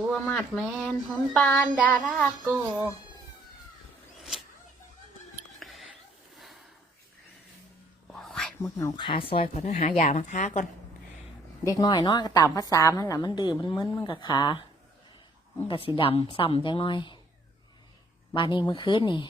ตัวมาดแมนหุนปานดาราโก โอ้ยมึงเอาขาซอยก่อนนะหายามาทาก่อน เด็กน้อยเนาะก็ตามภาษามันแหละมันดื้อมันมึนมันกับขา มันกับสีดำซ้ำจังน้อย บานนี้มือคืนนี่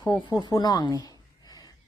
ผู้ผู้ผู้น้องนี่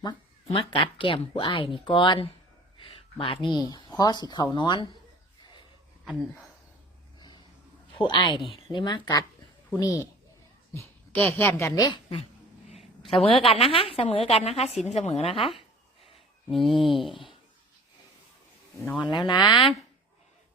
มักมักกัดแก้มผู้อ้ายนี่ก่อน บาดนี้พอสิเขานอน อัน ผู้อ้ายนี่เลยมากัดผู้นี่นี่ แก้แค้นกันเด้นี่เสมอกันนะคะ เสมอกันนะคะสินเสมอนะคะ นี่ นอนแล้วนะ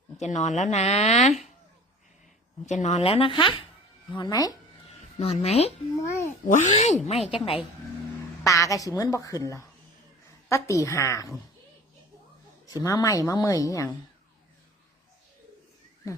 มันจะนอนแล้วนะมันจะนอนแล้วนะคะ นอนไหมนอนไหมไม่ว้ายไม่จังไดตากะสิเหมือนบ่ขึ้นหรอตาตีหาพุ่นสิมาไหมมาเมยอหย่างน่ะ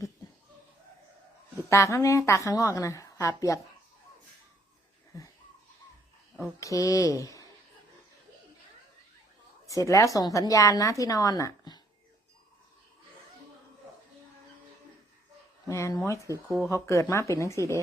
บิด บิดตาข้างนี้ตาข้างงอกนะผ่าเปียก โอเค เสร็จแล้วส่งสัญญาณนะที่นอนอะแมนม้อยถือครูเขาเกิดมาเป็นนังสีเด้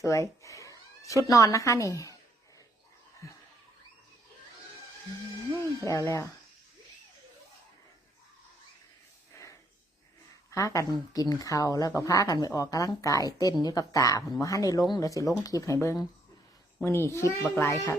สวย ชุดนอนนะคะนี่ แล้วแล้ว พากันกินข้าวแล้วก็พากันไปออกกำลังกายเต้นอยู่กับตาผมว่าให้ได้ลงเดี๋ยวสิลงคลิปให้เบิ้งมื่อนี้คลิปบักลายครับ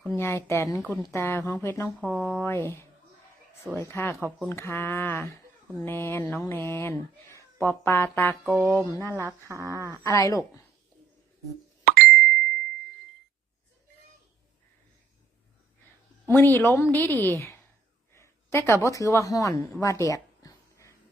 คุณยายแตนคุณตาของเพชรน้องพลอย สวยค่ะขอบคุณค่ะคุณแนนน้องแนน ปอปลาตาโกมน่ารักค่ะ อะไรลูกมือนี้ล้มดีดีแต่กับบ่ถือว่าห้อนว่าแดด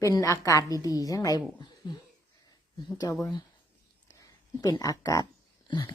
เป็นอากาศดีๆจังไรบุเจ้าเบิ้งมันเป็นอากาศ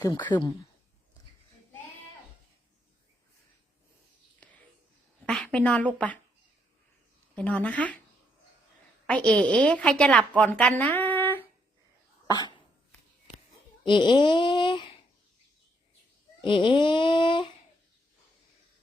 คึมคึมๆไปไปนอนลูกปะไปนอนนะคะ ไปเอเอใครจะหลับก่อนกันนะไปเอเอเอเอ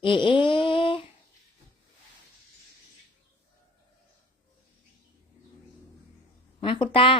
เอเอ มาคุณตา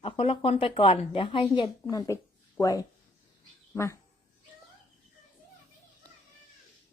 เอาคนละคนไปก่อน เดี๋ยวให้เย็นนอนไปกวย มา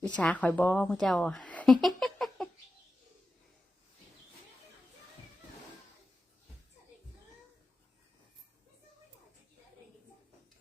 วิชาคอยบอพระเจ้าอะ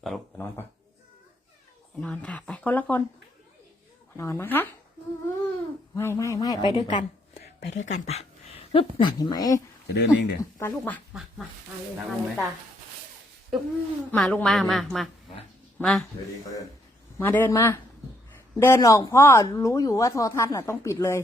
ไปลูกไปนอนปะนอนค่ะ ไปคนละคน นอนนะคะ ไม่ไม่ไม่ไปด้วยกัน ไปด้วยกันปะฮึบนั่นเห็นไหม จะเดินเองเดี๋ยวปาลูกมา มามามาเลยนั่งมาลงเลไหม ยตาฮึบมาลูกมามามามามา เดินเองก็เดินมาเดินมา เดินหลอกพ่อรู้อยู่ว่าโทรทัศน์น่ะต้องปิดเลย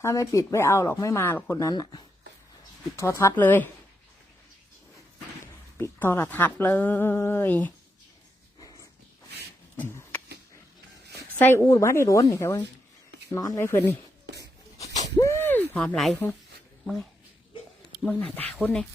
ถ้าไม่ปิดไม่เอาหรอกไม่มาหรอกคนนั้นน่ะ ปิดโทรทัศน์เลย ปิดโทรทัศน์เลย ใส่อูดบ้าได้ร้วนนี่แต่ว่านอนเลยเพื่อนนี่อื้อหอมไหลของมึง มึงหน้าตาคนเนี่ย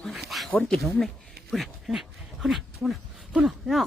มึงหน้าตาคนกินนมเนี่ยพูดน่ะน่ะพูดน่ะพูดน่ะพูดน่ะพี่น้อง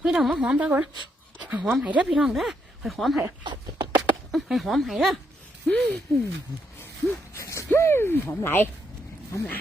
พี่น้องมาหอมตาคนหอมไห้เด้อพี่น้องเด้อหหอมไห้ให้หอมไห้เด้อหอมไหลหอมไหล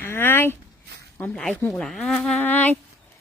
หอมไหลหูไหล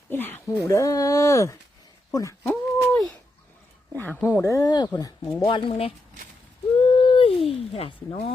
อีหล่าหูเด้อพูดน่ะโอ้ยนี่ลาหูเด้อคุณน่ะหมองบอลมึงเนี่ยอุ้ยนี่ลาสินอ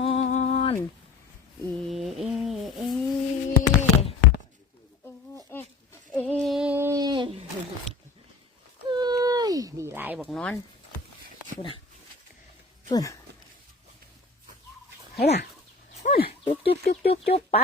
น เอเอเอเอเอเอเฮ้ยดีหลายบอกนอนคุณน่ะคุณน่ะให้ล่ะนู่นน่ะจุ๊บจุ๊บจุ๊บจุ๊บจุ๊บไป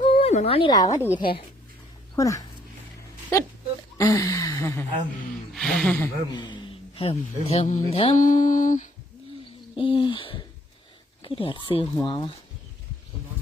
อุ้ยเหมือนนอนนี่หลาว่าดีแท้คุณน่ะกึดอ่าเทิมเทิมเทิมเอ๊ คือเดือดซื้อหัววะ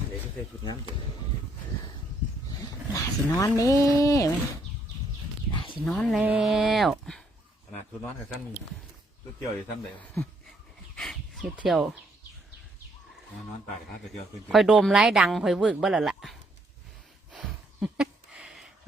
เดี๋ยวก็ใส่ชุดน้ำเดี๋ยวหลาสินอนเด้หลาสินอนแล้วขนาดชุดนอนกับสั้นชุดเที่ยวอยู่สั้นเดียวสิเที่ยวนอนตายครับไปเที่ยวขึ้นคอยโดมไล่ดังคอยเวิกบ่ละล่ะ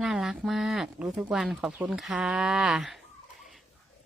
น่ารักมาก ดูทุกวันขอบคุณค่ะ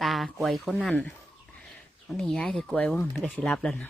ตากวยคนนั่นวันนี้ยายถือกล้วยว่ามันก็สิรับแล้วนะ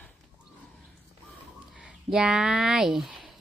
ยาย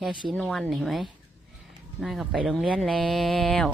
ยายสีนวลเห็นไหมน้อยก็ไปโรงเรียนแล้ว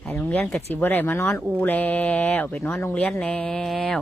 ไปโรงเรียนกับสิบ่ได้มานอนอูแล้ว ไปนอนโรงเรียนแล้ว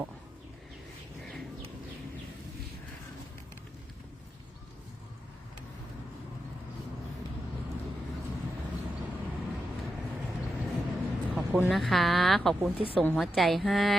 ขอบคุณนะคะ ขอบคุณที่ส่งหัวใจให้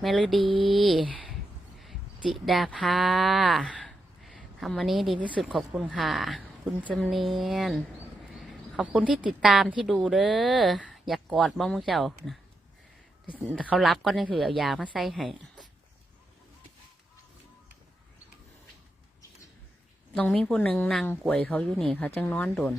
แม่ฤดี จิดาภาทำวันนี้ดีที่สุดขอบคุณค่ะ คุณจำเนียน ขอบคุณที่ติดตามที่ดูเด้อ อยากกอดบ้างมึงเจ้านะแต่เขารับก็นี่คือเอายามาใส่ให้ต้องมีผู้หนึ่งนั่งกวยเขาอยู่นี่เขาจังนอนโดน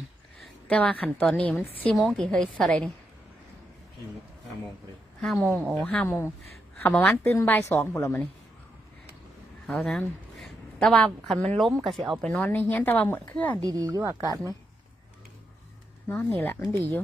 แต่ว่าขันตอนนี้มันสี่โมงที่เฮ้ยอะไรนี่พี่ห้าโมงพอดีห้าโมงโอ้ห้าโมงขับประมาณตื่นบ่ายสองพุ่นละมันนี่ เขานั้นแต่ว่าขันมันล้มก็สิเอาไปนอนในเฮียนแต่ว่าเหมือนเครื่องดีๆอยู่อากาศไหมนอนนี่แหละมันดีอยู่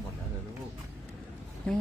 หมดแล้วเลยลูกแม่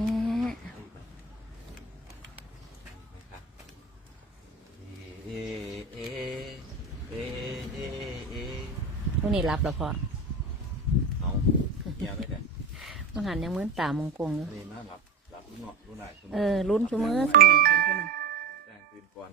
นะครับเอเอเอเอเอวันนี้รับแล้วพอเอาเมียไม่ได้มังหันยังเหมือนตามงกงอยู่นี่มาหลั บหลับรู้หนอดรู้ไหนเออลุ้นชั่วมือสนุกคนคนนั้นแจ้งตื่นก่อน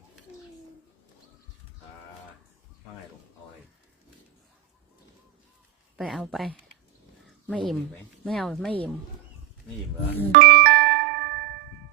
อ่าว่าไงลูกเอาอะไรไปเอาไป ไม่อิ่มไหมไม่เอาไม่อิ่มไม่อิ่มเหรออืม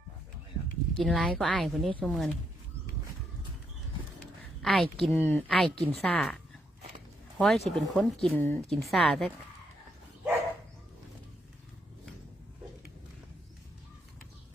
เอาไปให้นะกินไรก็อายคนนี้ชั่วมือนี่อายกินอายกินซ่าพอยสิเป็นคนกินกินซ่าแต่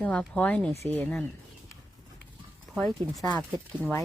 แต่ว่าพลอยนี่สินั่นพลอยกินซ่าเพชรกินไว้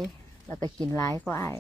แล้วก็กินไรก็อาย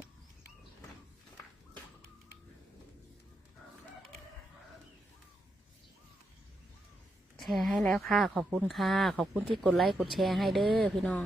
แชร์ให้แล้วค่ะ ขอบคุณค่ะ ขอบคุณที่กดไลค์กดแชร์ให้เด้อพี่น้อง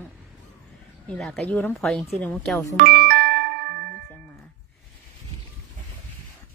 นี่แหละก็อยู่น้ำพลอยจริงๆนะมึงเจ้าสมอนี่เสียงหมา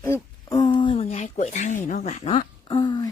อึบโอ้ยมึงย้ายกล้วยทางนี้เนาะบ้าเนาะโอ้ย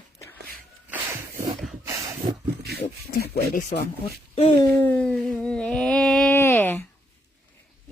อึบจะกล้วยได้สองคนเออเอ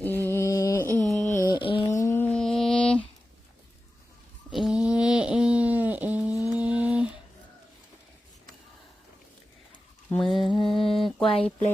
เอเอเอเอเอเอมือกวยเปล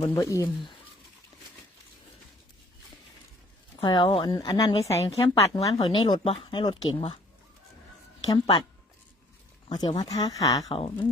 บนบ่อิ่มคอยเอาอันนั้นไว้ใส่แคมปัดนวันคอยในรถบ่ในรถเก่งบ่แคมปัด เอาเจียวมาท่าขาเขา มัน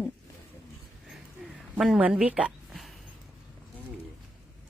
มันเหมือนวิกอะ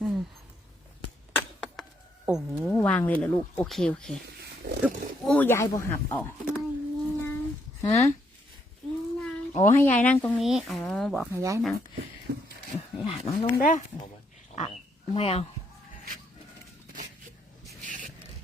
อืมโอ้โหวางเลยละลูก โอเค โอเคอึ๊บโอ้ยายบ่หับออกฮะโอ้ให้ยายนั่งตรงนี้ อ๋อ บอกให้ยายนั่งยายนั่งลงเด้อเอาไหมเอาไหมไม่เอา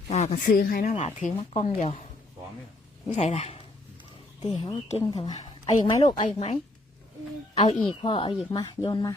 ตาก็ซื้อให้นั่นแหละทิ้งมากล้องเดียวสองเนี่ยนี่ใส่ละตี เขาเก่งเถอะวะเอาอีกไหมลูก เอาอีกไหม เอาอีกพ่อ เอาอีกมา โยนมา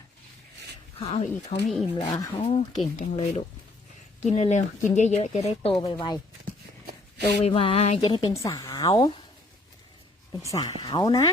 เขาเอาอีกเขาไม่อิ่มเหรอเขาเก่งจังเลยลูก กินเร็วๆ กินเยอะๆ จะได้โตไวๆ โตไวๆ จะได้เป็นสาว เป็นสาวนะ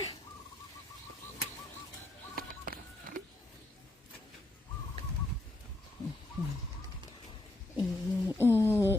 เอเอ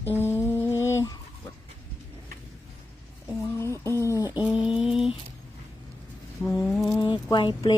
เอเอเอเอมือ ไกวเปล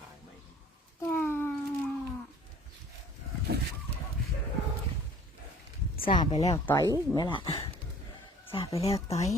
สายไหมทราไปแล้วต่อยไหมล่ะทราไปแล้วต่อย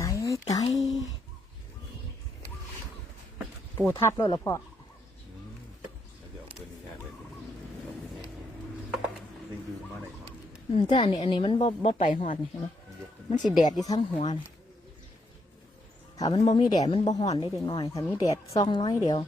ต่อยต่อยปูทับแล้วพ่อ แล้วเดี๋ยวเป็นแค่เลยเป็นยูมาไหนครับ อืมแต่อันนี้ อันนี้มันบ่บ่ไปหอดนี่เห็นไหมมันสิแดดอยู่ทั้งหัวเลยถ้ามันบ่มีแดดมันบ่ฮ้อนได้เด็กน้อยถ้ามีแดดซ่องน้อยเดียว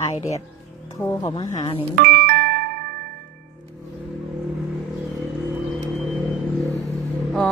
อายแดดโทรเขามาหาเนี่ยอ๋อ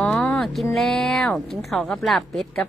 กินแล้ว กินข้าวกับลาบเป็ดกับ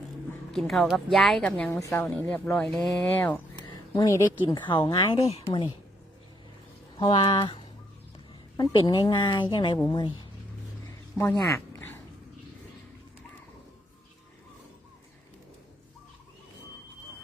กินข้าวกับย้ายกับยังมื้อเช้านี่เรียบร้อยแล้วมื้อนี้ได้กินข้าวง่ายเด้มื้อนี้เพราะว่า มันเป็นง่ายๆจังไหนบุมื้อนี้บ่ยาก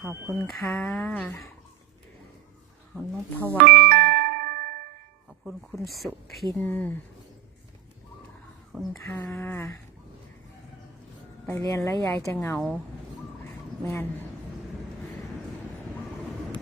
ขอบคุณค่ะขอบนพวัน ขอบคุณคุณสุพิน คุณค่ะ ไปเรียนแล้วยายจะเหงา แมน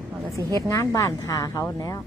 มันก็สิเฮ็ดงานบ้านถาเขาแล้ว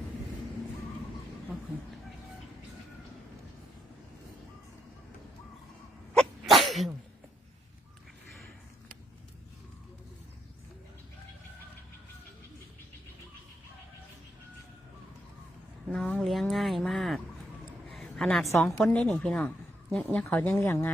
น้องเลี้ยงง่ายมาก ขนา ดสองคนได้หนิพี่น้องยังยังเขายังเลี้ยงไง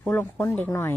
ผู้ลงคนเด็กหน่อย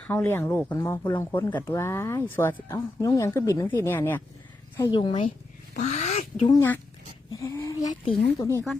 เฮาเลี้ยงลูกกันมอผู้ลงคนกัดว้ายสวยเอ้ายุงยังคือบินนึงสิเนี่ยเนี่ยใช่ยุงไหมป้ายุงยักษ์เดี๋ยวๆๆย้ายตียุงตัวนี้ก่อน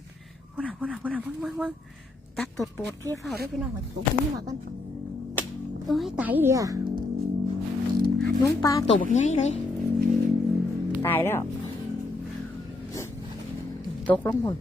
พวกเราพวกเราพวกเราเบิ่งเบิ่งเบิ่งตัดตัวปวดเรียเฝ้าได้พี่น้องกับตุกนี้มากันเอ้ยตายเดียวยุงปลาตัวบักใหญ่เลยตายแล้วตกลงหมด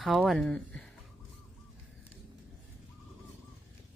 เขาอัน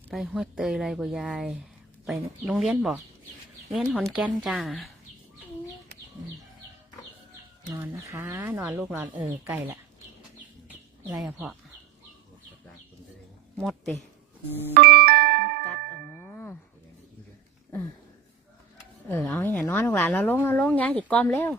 ไปห้วยเตยไรบ่ยาย ไปโรงเรียนบอกเรียนหอนแก่นจ้านอนนะคะ นอนลูกนอนเออใกล้ละอะไรอะพ่อจากคนได้หมดติกัดอ๋อเออ เอาเนี่ยนอนลูกหลานเราลงเราลงย้ายสิกอมเร็ว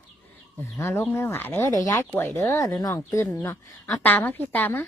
เอาลงเร็วหล่ะเด้อเดี๋ยวย้ายกล้วยเด้อหรือน้องตื่นเนาะเอาตามาพี่ตามา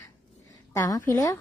ตามาพี่เร็ว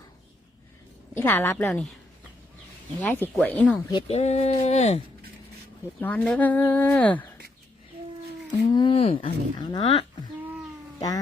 อีหลารับแล้วนี่ย้ายสิกล้วยอีน้องเพชรเด้อเพชรนอนเด้ออืมเอานี่เอาเนาะจ้า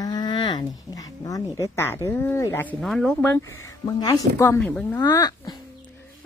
นี่หลานอนนี่เด้อตาเด้อหลานสินอนลงเบิ้งเบิ้งย้ายสิกอมให้เบิ้งเนาะ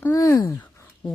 อืมโอ้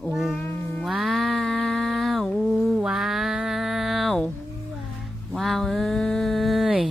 โอ้ ว้าวว้าวว้าวเอ้ย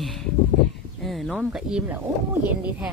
เออน้มกับอิ่มแล้วโอ้เย็นดีแท้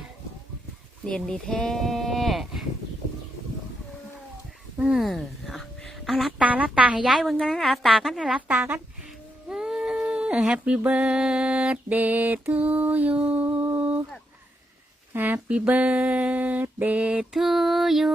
เย็นดีแท้เออเอาเอารับตารับตาให้ย้ายเบิ่งกันนะรับตากันนะรับตากันเออ Happy birthday to you Happy birthday to you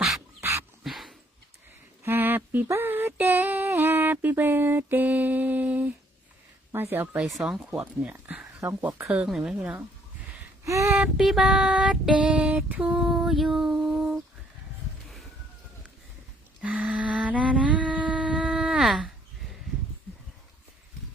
ปับปับ Happy birthday Happy birthday ว่าจะเอาไปสองขวบเนี่ยสองขวบเคิงเห็นไหมพี่น้อง Happy birthday to you ลาลาลา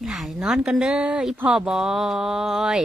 หลายนอนกันเด้ออีพ่อบอย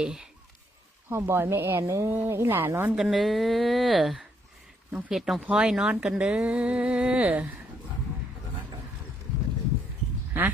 พ่อบอยแม่แอนเน้ออีหลานอนกันเด้อน้องเพชรน้องพลอยนอนกันเด้อ ฮะ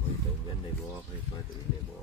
ไปเติมเงินได้บ่ไปช่วยตัวเองได้บ่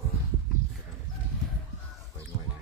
ไปหน่อยได้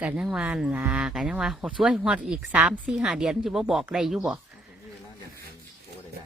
กันยังวันล่ะกันยังว่าหดช่วยหดอีกสามสี่ห้าเดือนที่บ่บอกได้อยู่บ่ถ้าผมมีเวลาอกได้ได้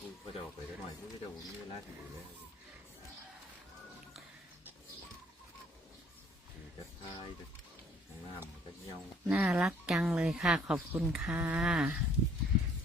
กูก็จะอกน่ารักจังเลยค่ะ ขอบคุณค่ะ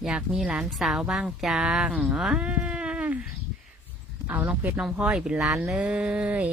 อยากมีหลานสาวบ้างจังว้าเอาน้องเพชรน้องพลอยเป็นหลานเลย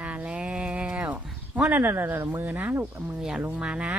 ลาแล้วโอ้นั่นๆๆมือนะลูกมืออย่าลงมานะ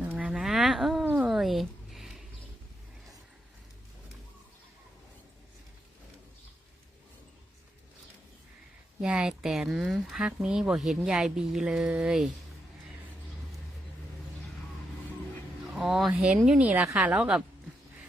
ลงมานะเอ้ยยายแตนพักนี้บอกเห็นยายบีเลย อ๋อ เห็นอยู่นี่แหละค่ะ แล้วกับ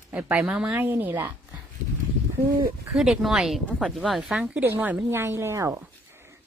ไปไปๆมาๆอยู่นี่แหละคือ คือเด็กหน่อยมันขอจะบอกให้ฟัง คือเด็กหน่อยมันใหญ่แล้ว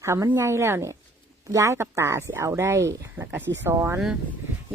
ถ้ามันใหญ่แล้วเนี่ย ย้ายกับตาสิเอาได้ แล้วก็สิสอน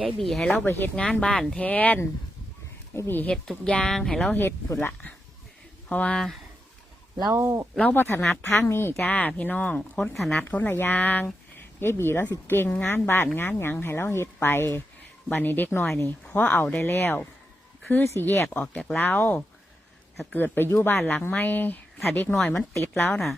ยายบีให้เราไปเฮ็ดงานบ้านแทนยายบีเฮ็ดทุกอย่างให้เราเฮ็ดผุดละ เพราะว่าเราเราพัฒนัดทางนี้จ้าพี่น้องคนถนัดคนละอย่างยายบีเราสิเก่งงานบ้านงานหยังให้เราเฮ็ดไปบ้านนี้เด็กน้อยนี่พอเอาได้แล้ว คือสิแยกออกจากเราถ้าเกิดไปอยู่บ้านหลังไม่ถ้าเด็กน้อยมันติดแล้วน่ะ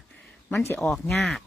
มันจะออกยาก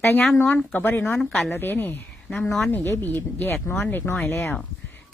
แต่ย้ำนอนก็บ่ได้นอนน้ำกันแล้วเด้นี่น้ำนอนนี่ยายบีแยกนอนเล็กน้อยแล้ว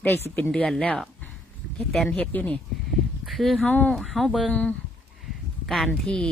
ได้สิเป็นเดือนแล้วแค่แตนเฮ็ดอยู่นี่ คือเฮาเฮาเบิงการที่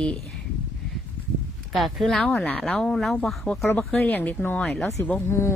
ก็คือเราล่ะเราเราบ่เราบ่เคยเลี้ยงเด็กน้อยเราสิบ่ฮู้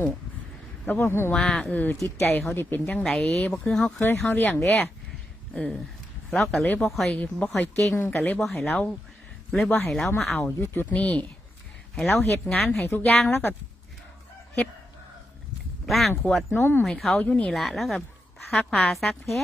เราบ่ฮู้ว่าเออจิตใจเขาดิเป็นจังไดบ่คือเฮาเคยเฮาเลี้ยงเด้เออเราก็เลยบ่คอยบ่คอยเก่งก็เลยบ่ให้เราเลยบ่ให้เรามาเอาอยู่จุดนี้ ให้เราเฮ็ดงานให้ทุกอย่างแล้วก็เฮ็ดล้างขวดนมให้เขาอยู่นี่ละแล้วก็พักผ้าซักแพ้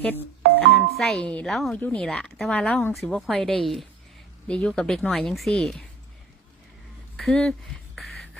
เฮ็ดอันนั้นใส่แล้วอยู่นี่ละแต่ว่าเราของสิบ่ค่อยได้ได้อยู่กับเด็กหน้อยยังซี่ คือ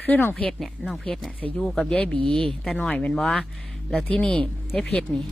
คือน้องเพชรเนี่ยน้องเพชรเนี่ยจะอยู่กับยายบี แต่หน้อยเป็นบ่แล้วที่นี่ยายเพชรนี่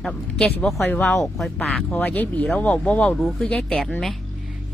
แล้วแกสิบ่คอยเว้าคอยปากเพราะว่ายายบีแล้วเว้าบ่เว้าดูคือยายแตนไหม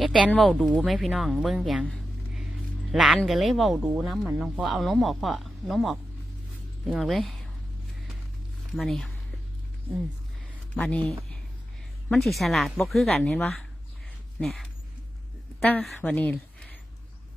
ยายแตนเว้าดูไหมพี่น้องเบิ่งเพียง หลานก็เลยเว้าดูน้ำมันน้องพอเอานมองหมอกพอนมองหมอกดึงออกเลยมานี่อืมมานี่มันสิฉลาดบ่คือกันเห็นปะเนี่ยตั้งวันนี้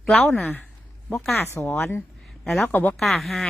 เราน่ะบ่กล้าสอนแล้วเราก็บ่กล้าให้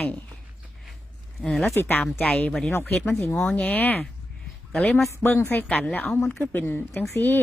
เออแล้วสิตามใจบัดนี้น้องเพชรมันสิงอแงก็เลยมาเบิ้งใส่กันแล้วเอ้ามันคือเป็นจังซี่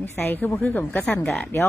นิสัยคือบ่คือกับกระสันกะเดี๋ยว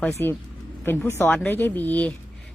คอยสิเป็นผู้สอนเลยยายบี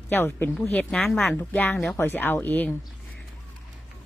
เจ้าเป็นผู้เฮ็ดงานบ้านทุกอย่างเดี๋ยวคอยสิเอาเอง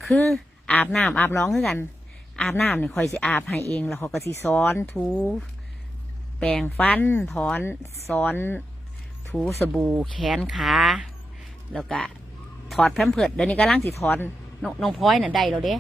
คืออาบน้ำอาบน้องคือกัน อาบน้ำเนี่ยคอยสิอาบให้เองแล้วเขาก็สิสอนทูแปรงฟันถอนสอน ถูสบู่แขนขาแล้วก็ถอดแพมเพิร์ดเดี๋ยวนี้ก็ล่างสิถอนน,น้องพลอยน่ะได้แล้วเด้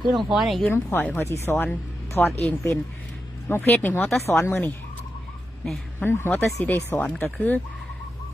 คือน้องพลอยเนี่ยยู่น้ำพลอยคอยสิสอนถอดเองเป็นน้องเพชรนี่หัวตะสอนมือนี่ เนี่ยมันหัวตะสีได้สอนก็คือ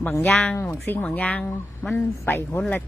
บางอย่างบางสิ่งบางอย่าง มันไปคนละ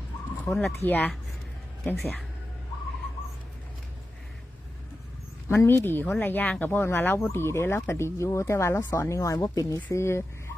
คนละเทียจังเสียมันมีดีคนละอย่างกับพ่อว่าเราบ่ดีเด้อเราก็ดีอยู่แต่ว่าเราสอนนิดหน่อยว่าเป็นนิซื้อ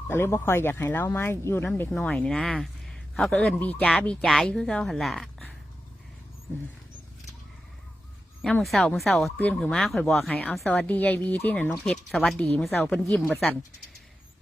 ก็เลยบ่คอยอยากให้เรามาอยู่น้ำเด็กหน่อยนี่นะเขาก็เอิ้นบีจ๋าบีจ๋าอยู่คือเขาหันละ ย่ามมือเสามือเสาตื่นขึ้นมาคอยบอกให้เอาสวัสดียายบีที่นั่นน้องเพชรสวัสดีมือเสาเพิ่นยิ้มมาสั่น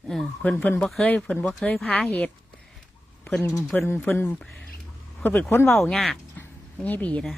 เออเพิ่นเพิ่นบ่เคยเพิ่นบ่เคยพาเหตุเพิ่นเพิ่นเพิ่นเพิ่นเป็นคนเบายากนี่บีนะ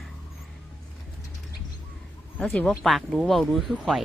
แล้วสิว่าปากดูเบาดูคือข่อย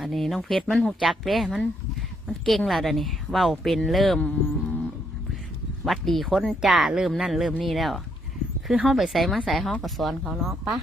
อันนี้น้องเพชรมันหูจักเด้มัน มันเก่งแล้วเดี๋ยวนี้เว้าเป็นเริ่มวัดดีค้นจ้าเริ่มนั่นเริ่มนี่แล้ว คือเขาไปใส่มาใส่เขาก็สอนเขาเนาะปะ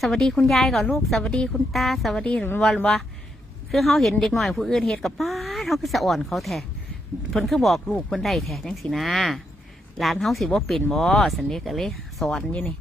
สวัสดีคุณยายก่อนลูกสวัสดีคุณตาสวัสดีมันวันว่าคือเขาเห็นเด็กหน่อยผู้อื่นเห็ดกับป้าเขาคือสะอ่อนเขาแท้เพิ่นคือบอกลูกเพิ่นได้แท้จังสินะหลานเขาสิบ่เป็นบ่สันนี้ก็เลยสอนอยู่นี่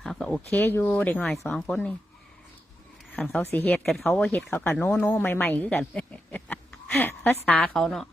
เขาก็โอเคอยู่เด็กหน่อยสองคนนี่ คันเขาสิเฮ็ดกันเขาว่าเฮ็ดเขากันโนโนใหม่ๆคือกัน ภาษาเขาเนาะ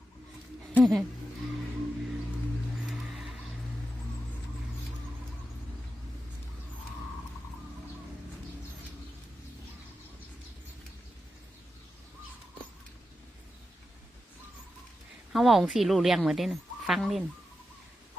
เขาบอกสิรู้เรียงเหมือนเด้นฟังเล่น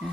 อ่า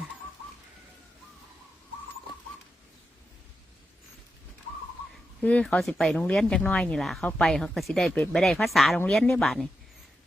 คือเขาสิไปโรงเรียนจักน้อยนี่แหละเขาไปเขาก็สิได้ไปไปได้ภาษาโรงเรียนได้บาทนี่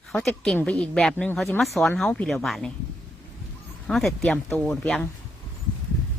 เขาจะเก่งไปอีกแบบหนึ่งเขาจะมาสอนเขาพี่เหลียวบาทนี่เขาแต่เตรียมตัวเพียง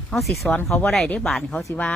เขาสิสอนเขาว่าได้ได้บาทเขาสิว่า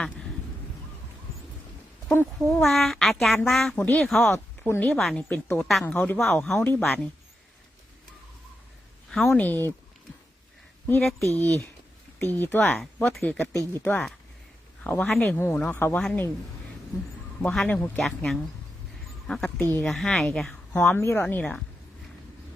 คุณครูว่า อาจารย์ว่าผู้นี้เขาเอาผู้นี้บาทนี่เป็นตัวตั้งเขาดีว่าเอาเขาดีบาทนี่เฮานี่นี่ได้ตี ตีตัวว่าถือกระตีตัว เขาว่าหันในหูเนาะเขาว่าหันใน บ่หันในหูจักหยังเขาก็ตีก็ให้ก็หอมอยู่แล้วนี่แหละ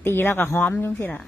ตีแล้วก็หอมยุ่จังสิล่ะ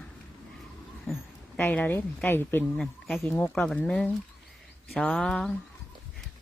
เออใกล้แล้วเด้ใกล้สิเป็นนั่นใกล้สิงกแล้วบันหนึ่งสอง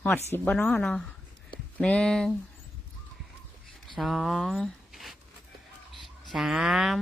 หอดสิบบ่นาะเนาะหนึ่งสองสาม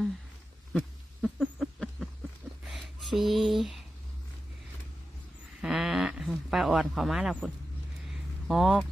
สี่ห้าป้าอ่อนขอมาแล้วคุณหก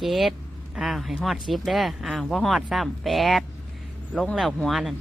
เจ็ดอ้าวให้ฮอดสิบเด้ออ้าวว่าฮอดซ้ำแปดลงแล้วหัวนั่น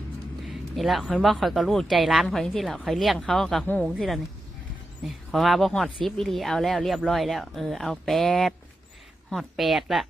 นี่ละคอยบอกคอยก็รู้ใจร้านคอยที่ละคอยเลี้ยงเขากับหูที่ละนี่นี่ขอยว่าบ่ฮอดสิบวิธีเอาแล้วเรียบร้อยแล้ว เออเอาแปดฮอดแปดละ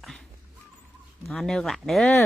นอนเด้อละเด้อ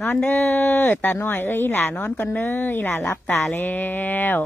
นอนเด้อตาน้อยเอ้ยอีหลานอนก่อนเด้ออีหลารับตาแล้ว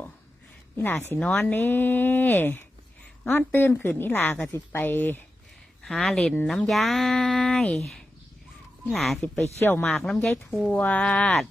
อีหลาสินอนเน่นอนตื่นขึ้นอีหลาก็สิไป หาเล่นน้ำยายนี่หลาสิไปเขี่ยวหมากน้ำยายทวด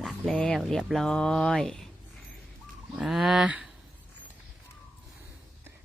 หลับแล้วเรียบร้อยอ่า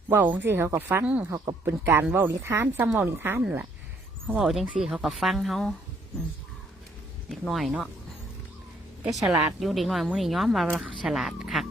เว้าจังสิเขาก็ฟังเขาก็เป็นการเว้านิทานซ้ำเว้านิทานนั่นล่ะเขาเว้าจังสิเขาก็ฟังเขาอืมเด็กน้อยเนาะ แต่ฉลาดอยู่เด็กน้อยมือนี้ย้อมมาว่าฉลาดคัก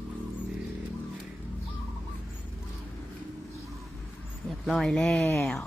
เรียบร้อยแล้ว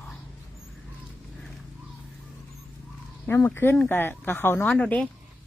ยังมาขึ้นกับกับเขานอนเราเด้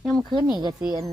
ยังมาขึ้นนี่ก็สิอัน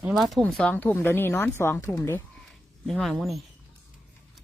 เห็นว่าทุ่มสองทุ่มเดี๋ยวนี้นอนสองทุ่มเด้เด็กน้อยมือนี้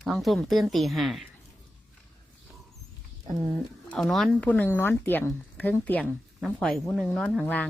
สองทุ่มตื่นตีห้าอันเอานอนผู้หนึ่งนอนเตียงเทิงเตียงน้ำข่อยผู้หนึ่งนอนข้างล่าง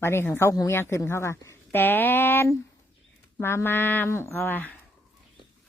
วันนี้ขังเขาหูยากขึ้นเขาก็ แตน มามามเขาว่า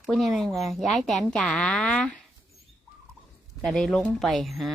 พูดยังไงไงย้ายแตนจ๋าก็ได้ลงไปหา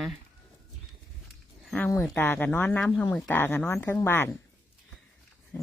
ห้างมือตากับนอนน้ำห้างมือตากับนอนทั้งบ้าน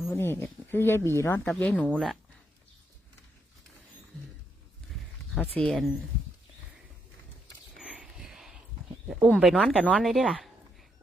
พวกนี้คือยายบีนอนกับยายหนูละเขาเสียน อุ้มไปนอนกับนอนเลยได้ล่ะ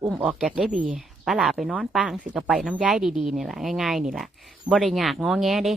อุ้มออกจากยายบี ป้าหลาไปนอนป้างสิก็ไปน้ำย้ายดีๆนี่แหละง่ายๆนี่แหละบ่ได้ยากงอแงเด้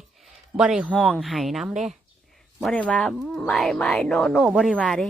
บ่ได้ห้องไห้น้ำเด้บ่ได้ว่าไม่ไม่โนโนบ่ได้ว่าเด้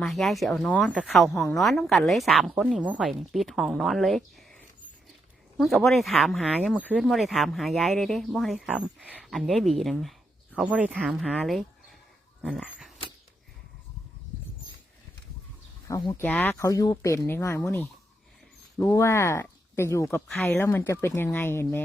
มาย้ายสิเอานอนกับเข่าห้องนอนน้ำกันเลยสามคนนี่มึงข่อยนี่ปิดห้องนอนเลยมึงก็บ่ได้ถามหายังมื่อคืนบ่ได้ถามหายายเลยเด้บ่ได้ถามอันยายบีนั่นแหมเขาบ่ได้ถามหาเลยนั่นแหละเขาหูจักเขาอยู่เป็นนิดหน่อยมื้อนี่รู้ว่า จะอยู่กับใครแล้วมันจะเป็นยังไงเห็นไหม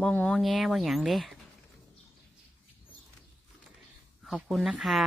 บ่งอแงบ่อย่างเด้ ขอบคุณนะคะ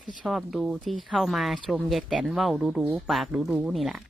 ที่ชอบดูที่เข้ามาชมยายแตนว้าดูดูๆปากดูดูๆนี่แหละ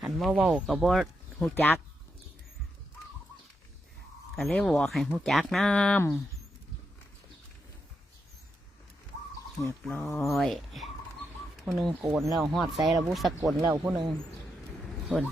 ขันว่าว้ากับว่าหูจักก็เลยบอกให้หูจักน้ำเรียบร้อย ผู้หนึ่งโกนแล้วหอดใส่ระบุสกลแล้วผู้หนึ่งคน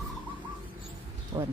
คน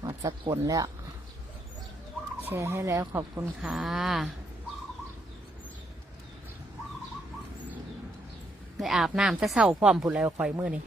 หอดสกลแล้วแชร์ให้แล้วขอบคุณค่ะได้อาบน้ำจะเศร้าพร้อมผุดแล้วข่อยมือนี่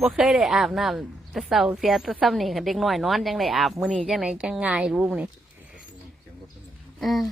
บ่เคยได้อาบน้ำจะเศร้าเสียจะซ้ำนี่ค่ะเด็กน้อยนอนจังได้อาบมือนี่จังไหนจังง่ายรู้มื้อนี่เสียงรถเป็นไงเออ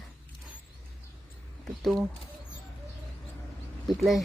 ประตู ปิดเลย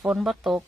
ฝนบ่ตก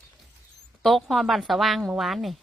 ตกฮอบ้านสว่างเมื่อวานนี่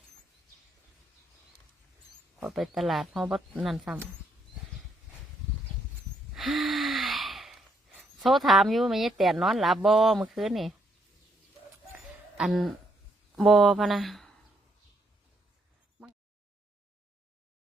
พอไปตลาดฮอบ่นั่นซ้ำโซถามอยู่ไม่ใช่แต่นอนหลับบ่เมื่อคืนนี่ อันบ่พะนะ